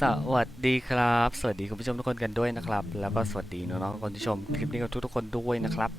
สวัสดีครับ สวัสดีคุณผู้ชมทุกคนกันด้วยนะครับ แล้วก็สวัสดีน้องๆทุกคนที่ชมคลิปนี้กับทุกๆคนด้วยนะครับ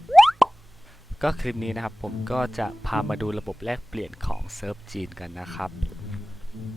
ก็คลิปนี้นะครับผมก็จะพามาดูระบบแลกเปลี่ยนของเซิร์ฟจีนกันนะครับ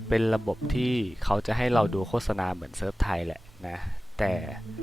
เป็นระบบที่เขาจะให้เราดูโฆษณาเหมือนเซิร์ฟไทยแหละนะ แต่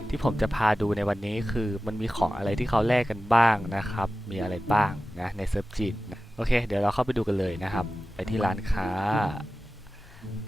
ที่ผมจะพาดูในวันนี้คือมันมีของอะไรที่เขาแลกกันบ้างนะครับ มีอะไรบ้างนะในเซิร์ฟจีนนะโอเค เดี๋ยวเราเข้าไปดูกันเลยนะครับ ไปที่ร้านค้า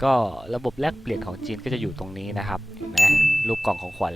ก็ระบบแลกเปลี่ยนของจีนก็จะอยู่ตรงนี้นะครับเห็นไหมรูปกล่องของขวัญ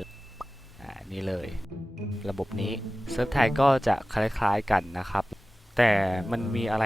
อ่านี่เลย ระบบนี้เซิร์ฟไทยก็จะคล้ายๆกันนะครับ แต่มันมีอะไร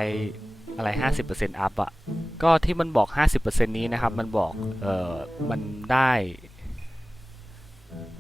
อะไร 50%อัพอะก็ที่มันบอก 50%นี้นะครับ มันบอกเออมันได้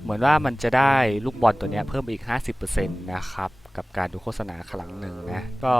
เหมือนว่ามันจะได้ลูกบอลตัวนี้เพิ่มอีก 50%นะครับกับการดูโฆษณาครั้งหนึ่งนะ ก็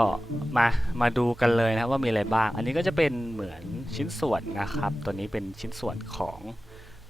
มามาดูกันเลยนะครับว่ามีอะไรบ้าง อันนี้ก็จะเป็นเหมือน ชิ้นส่วนนะครับ ตัวนี้เป็นชิ้นส่วนของ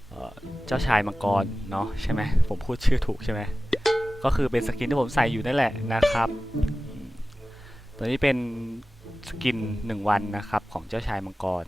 เออเจ้าชายมังกรเนาะใช่ไหมผมพูดชื่อถูกใช่ไหมก็คือเป็นสกินที่ผมใส่อยู่นั่นแหละนะครับ ตัวนี้เป็นสกิน 1 วันนะครับของเจ้าชายมังกร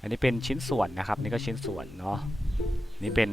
อันนี้เป็นชิ้นส่วนนะครับ นี่ก็ชิ้นส่วนเนาะนี่เป็น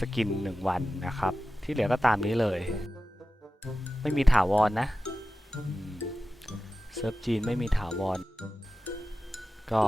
สกิน 1 วันนะครับ ที่เหลือก็ตามนี้เลย ไม่มีถาวรนะเซิร์ฟจีนไม่มีถาวร ก็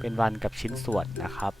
เป็นวันกับชิ้นส่วนนะครับ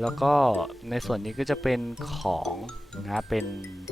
แล้วก็ในส่วนนี้ก็จะเป็นของนะเป็น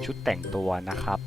ชุดแต่งตัวนะครับ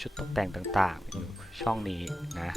ชุดตกแต่งต่างๆ อยู่ช่องนี้นะ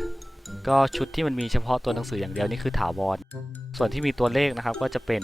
ก็ชุดที่มันมีเฉพาะตัวหนังสืออย่างเดียวนี่คือถาวร ส่วนที่มีตัวเลขนะครับก็จะเป็น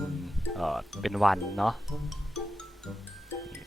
เอ่อเป็นวันเนาะ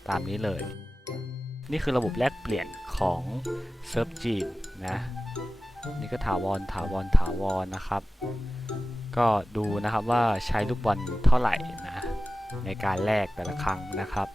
ตามนี้เลย นี่คือระบบแลกเปลี่ยนของเซิร์ฟจีนนะ นี่ก็ถาวรถาวรถาวรนะครับ ก็ดูนะครับว่าใช้ลูกบอลเท่าไหร่นะในการแลกแต่ละครั้งนะครับ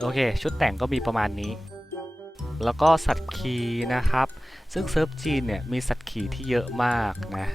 โอเค ชุดแต่งก็มีประมาณนี้ แล้วก็สัตว์คีนะครับ ซึ่งเซิร์ฟจีนเนี่ยมีสัตว์ขี่ที่เยอะมากนะ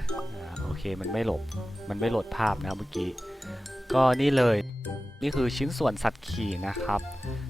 เคมันไม่หลบ มันไม่โหลดภาพนะเมื่อกี้ ก็นี่เลย นี่คือชิ้นส่วนสัตว์ขี่นะครับ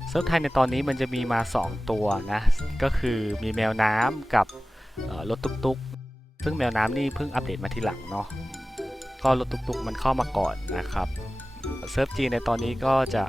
เซิร์ฟไทยในตอนนี้มันจะมีมา 2 ตัวนะ ก็คือมีแมวน้ำกับรถตุ๊กๆ ซึ่งแมวน้ำนี่เพิ่งอัปเดตมาทีหลังเนาะ ก็รถตุ๊กๆ มันเข้ามาก่อนนะครับเซิร์ฟจีในตอนนี้ก็จะ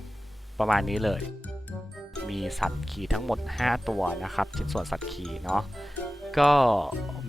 ประมาณนี้เลย มีสัตว์ขี่ทั้งหมด 5 ตัวนะครับ ชิ้นส่วนสัตว์ขี่เนาะ ก็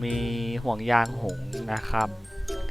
มีห่วงยางหงส์นะครับ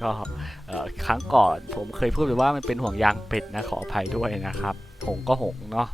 ก็ครั้งก่อนผมเคยพูดไปว่ามันเป็นห่วงยางเป็ดนะขออภัยด้วยนะครับ หงก็หงเนาะ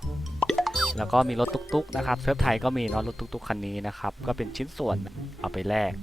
แล้วก็มีรถตุ๊กๆนะครับเซิร์ฟไทยก็มีเนาะรถตุ๊กๆคันนี้นะครับ ก็เป็นชิ้นส่วนเอาไปแลก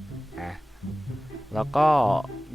นะแล้วก็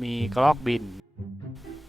มีกระรอกบิน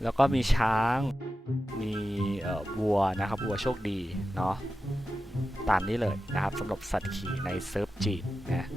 แล้วก็มีช้าง มีวัวนะครับวัวโชคดีเนาะ ตามนี้เลยนะครับสำหรับสัตว์ขี่ในเซิร์ฟจีนนะ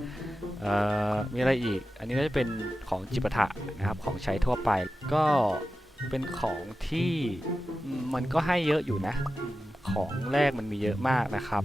มีอะไรอีก อันนี้ก็จะเป็นของจิปาถะนะครับของใช้ทั่วไปก็เป็นของที่มมันก็ให้เยอะอยู่นะ ของแรกมันมีเยอะมากนะครับ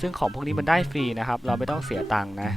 ซึ่งของพวกนี้มันได้ฟรีนะครับ เราไม่ต้องเสียตังค์นะ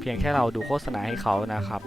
เพียงแค่เราดูโฆษณาให้เขานะครับ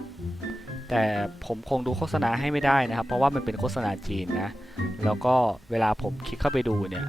แต่ผมคงดูโฆษณาให้ไม่ได้นะครับ เพราะว่ามันเป็นโฆษณาจีนนะ แล้วก็เวลาผมคลิกเข้าไปดูเนี่ย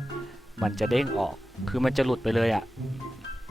มันจะเด้งออก คือมันจะหลุดไปเลยอะ่ะ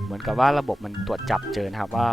เหมือนกับว่าระบบมันตรวจจับเจอนะครับว่า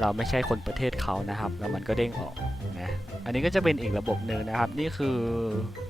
เราไม่ใช่คนประเทศเขานะครับ แล้วมันก็เด้งออกนะอันนี้ก็จะเป็นอีกระบบหนึ่งนะครับ นี่คือ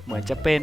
เหมือนจะเป็น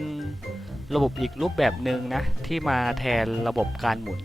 ระบบอีกรูปแบบหนึ่งนะ ที่มาแทนระบบการหมุน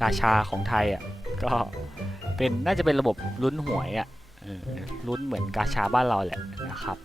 กาชาของไทยอะ่ะก็เป็นน่าจะเป็นระบบลุ้นหวยอะ่ะลุ้นเหมือนกาชาบ้านเราแหละนะครับ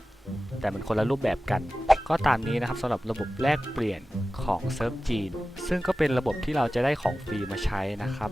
แต่มันคนละรูปแบบกัน ก็ตามนี้นะครับสำหรับระบบแลกเปลี่ยนของเซิร์ฟจีน ซึ่งก็เป็นระบบที่เราจะได้ของฟรีมาใช้นะครับ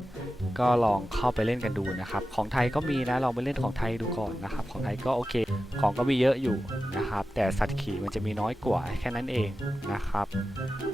ก็ลองเข้าไปเล่นกันดูนะครับ ของไทยก็มีนะลองไปเล่นของไทยดูก่อนนะครับ ของไทยก็โอเค ของก็มีเยอะอยู่นะครับ แต่สัตว์ขี่มันจะมีน้อยกว่าแค่นั้นเองนะครับ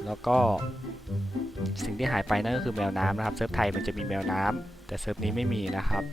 แล้วก็สิ่งที่หายไปนั่นก็คือแมวน้ำนะครับเซิร์ฟไทยมันจะมีแมวน้ำแต่เซิร์ฟนี้ไม่มีนะครับ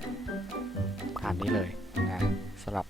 ตามนี้เลยนะสำหรับ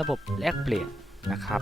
ระบบแลกเปลี่ยน นะครับ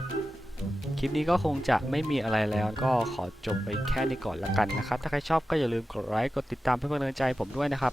คลิปนี้ก็คงจะไม่มีอะไรแล้วก็ขอจบไปแค่นี้ก่อนละกันนะครับ ถ้าใครชอบก็อย่าลืมกดไลค์กดติดตามเพื่อเป็นกำลังใจผมด้วยนะครับ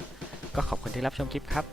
ก็ขอบคุณที่รับชมคลิปครับ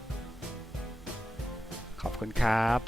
ขอบคุณครับ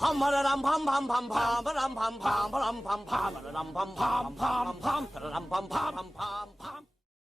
พัมพระดำพัมพัมพัมพามพะรำพัมพามพะรำพัมพามพระดำพัมพามพามพามพะรำพัมพามพามพามพาม